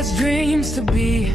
has dreams to be.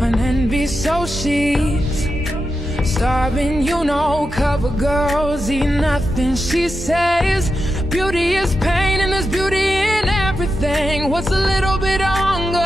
An envy so she's starving you know cover girls eat nothing she says. Beauty is pain and there's beauty in everything. What's a little bit of hunger?